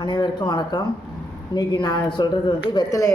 அனைவருக்கும் வணக்கம். இன்றைக்கி நான் சொல்கிறது வந்து வெத்தலை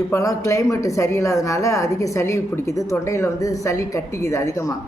இப்போல்லாம் கிளைமேட்டு சரியில்லாதனால அதிக சளி பிடிக்குது. தொண்டையில் வந்து சளி கட்டிக்குது அதிகமாக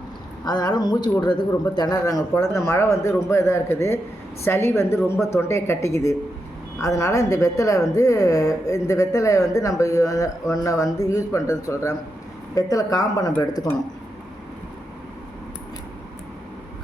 அதனால் மூச்சு விடுறதுக்கு ரொம்ப திணறாங்க. குழந்த மழை வந்து ரொம்ப இதாக இருக்குது. சளி வந்து ரொம்ப தொண்டையை கட்டிக்குது. அதனால் இந்த வெத்தலை வந்து இந்த வெத்தலை வந்து நம்ம ஒன்றை வந்து யூஸ் பண்ணுறது சொல்கிறேன் வெத்தலை காம்பை நம்ம எடுத்துக்கணும்.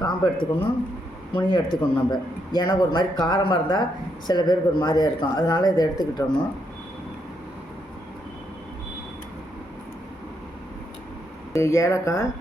காம்பை எடுத்துக்கணும். முனியை எடுத்துக்கணும் நம்ம. எனக்கு ஒரு மாதிரி காரமாக இருந்தால் சில பேருக்கு ஒரு மாதிரியாக இருக்கும். அதனால் இதை எடுத்துக்கிட்டோம்? ஏலக்காய்.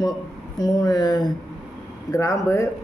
மூ மூணு கிராம்பு.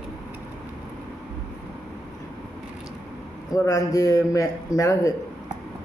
ஒரு அஞ்சு மெ மிளகு.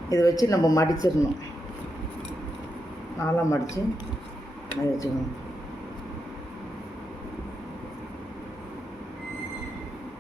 இதை வச்சு நம்ம மடிச்சிடணும். நாலாக மடித்து அதை வச்சுக்கணும்.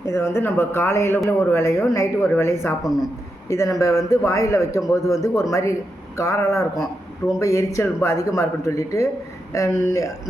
இதை வந்து நம்ம காலையில் ஒரு வேலையும் நைட்டு ஒரு வேலையும் சாப்பிட்ணும். இதை நம்ம வந்து வாயில் வைக்கும்போது வந்து ஒரு மாதிரி காரம்லாம் இருக்கும். ரொம்ப எரிச்சல் ரொம்ப அதிகமாக இருக்குன்னு சொல்லிட்டு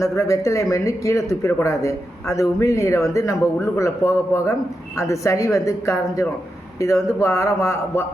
அதில் வெத்தலை மென்று கீழே துப்பிடக்கூடாது. அந்த உமிழ் நீரை வந்து நம்ம உள்ளுக்குள்ளே போக போக அந்த சளி வந்து கரைஞ்சிரும். இதை வந்து வாரம் வா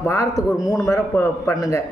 வாரத்துக்கு ஒரு மூணு முறை பண்ணுங்கள்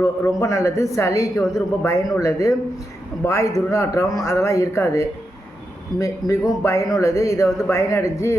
ரொ ரொம்ப நல்லது. சளிக்கு வந்து ரொம்ப பயனுள்ளது. வாய் துர்நாற்றம் அதெல்லாம் இருக்காது. மி மிகவும் பயனுள்ளது. இதை வந்து பயனடைஞ்சு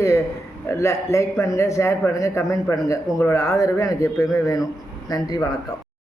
லைக் பண்ணுங்கள் ஷேர் பண்ணுங்கள் கமெண்ட் பண்ணுங்கள் உங்களோட ஆதரவு எனக்கு எப்பயுமே வேணும். நன்றி வணக்கம்.